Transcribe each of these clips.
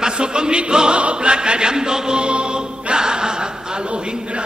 paso con mi copla callando boca a los ingratos.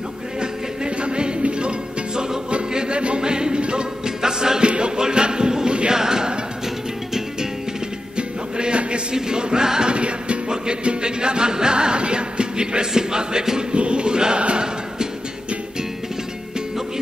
No creas que me lamento solo porque de momento te has salido con la tuya. No creas que siento rabia porque tú tengas más labia y presumas de cultura.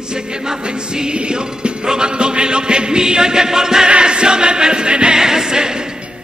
No piense que me has vencido robándome lo que es mío y que por derecho me pertenece,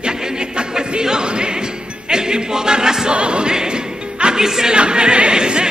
ya que en estas cuestiones el tiempo da razones, aquí se las merece.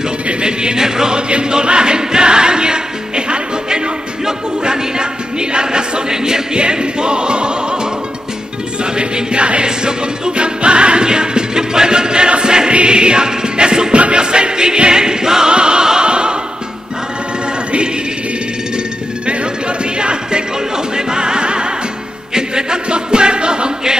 Lo que me viene royendo las entrañas es algo que no lo cura ni la, ni las razones ni el tiempo. Tú sabes bien que has hecho con tu campaña que un pueblo entero se ría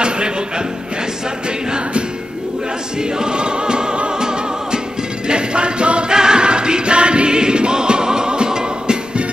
más revocar a esa pena curación. Le faltó capitanismo,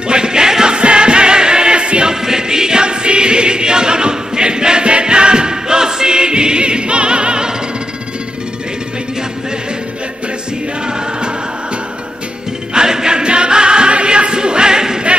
pues que no se merece ofrecía un sitio de honor en vez de tanto cinismo. Te empeñaste despreciar al carnaval y a su gente,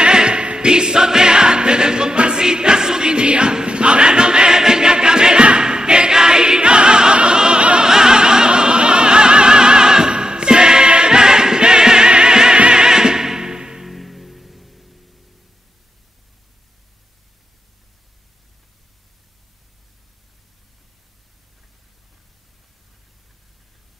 pisoteaste del comparsista su dignidad, ahora no